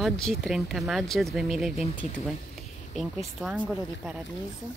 Oggi 30 maggio 2022 e in questo angolo di paradiso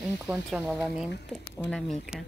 incontro nuovamente un'amica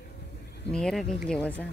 meravigliosa.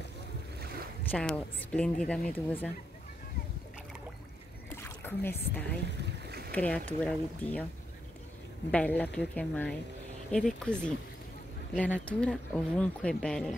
Ciao, splendida medusa. Come stai, creatura di Dio? Bella più che mai. Ed è così. La natura ovunque è bella,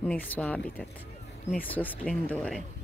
nel suo habitat, nel suo splendore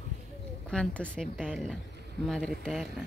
quanto sei bella, madre terra,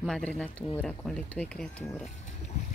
madre natura, con le tue creature,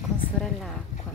con sorella acqua,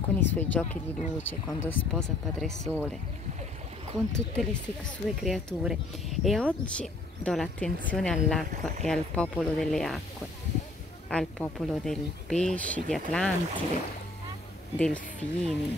con i suoi giochi di luce, quando sposa padre sole, con tutte le sue creature. E oggi do l'attenzione all'acqua e al popolo delle acque, al popolo dei pesci, di Atlantide, delfini,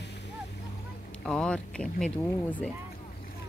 orche, meduse,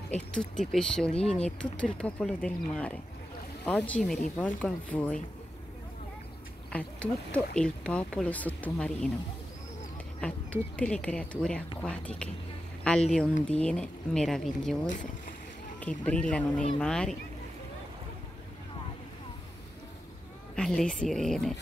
e tutti i pesciolini e tutto il popolo del mare. Oggi mi rivolgo a voi, a tutto il popolo sottomarino, a tutte le creature acquatiche, alle ondine meravigliose che brillano nei mari, alle sirene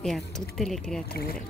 e a tutte le creature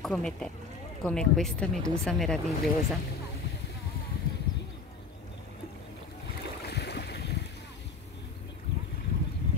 come te, come questa medusa meravigliosa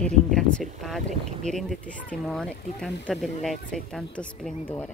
e ringrazio il Padre che mi rende testimone di tanta bellezza e tanto splendore.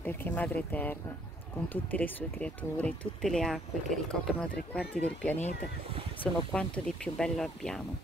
Perché Madre Terra, con tutte le sue creature, tutte le acque che ricoprono tre quarti del pianeta, sono quanto di più bello abbiamo,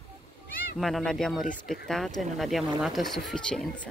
ma non abbiamo rispettato e non abbiamo amato a sufficienza.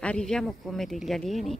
Arriviamo come degli alieni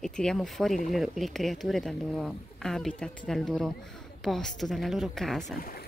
e tiriamo fuori le, le creature dal loro habitat, dal loro posto, dalla loro casa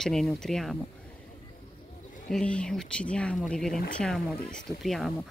ce ne nutriamo, li uccidiamo, li violentiamo, li stupriamo,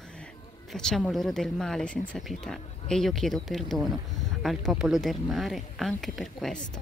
facciamo loro del male senza pietà e io chiedo perdono al popolo del mare anche per questo.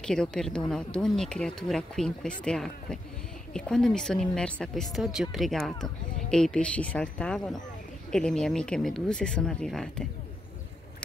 Chiedo perdono ad ogni creatura qui in queste acque e quando mi sono immersa quest'oggi ho pregato e i pesci saltavano e le mie amiche meduse sono arrivate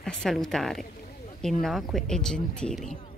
a salutare, innocue e gentili.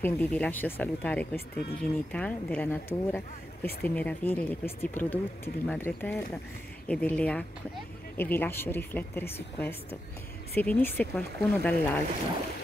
Quindi vi lascio salutare queste divinità della natura, queste meraviglie, questi prodotti di Madre Terra e delle acque e vi lascio riflettere su questo. Se venisse qualcuno dall'alto,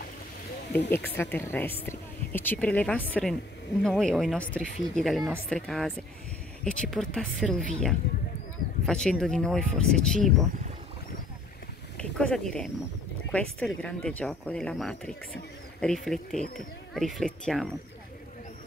degli extraterrestri, e ci prelevassero noi o i nostri figli dalle nostre case e ci portassero via, facendo di noi forse cibo, che cosa diremmo? Questo è il grande gioco della Matrix. Riflettete riflettiamo,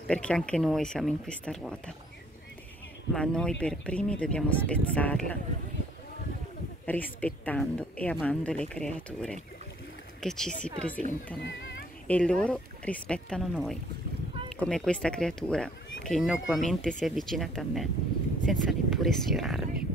perché anche noi siamo in questa ruota, ma noi per primi dobbiamo spezzarla rispettando e amando le creature che ci si presentano e loro rispettano noi, come questa creatura che innocuamente si è avvicinata a me senza neppure sfiorarmi.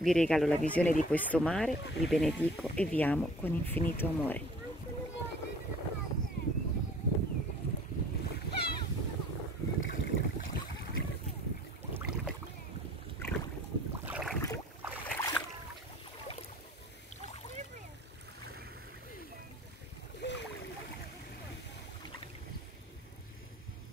Vi regalo la visione di questo mare, vi benedico e vi amo con infinito amore.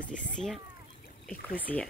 così sia e così è.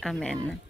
Amen.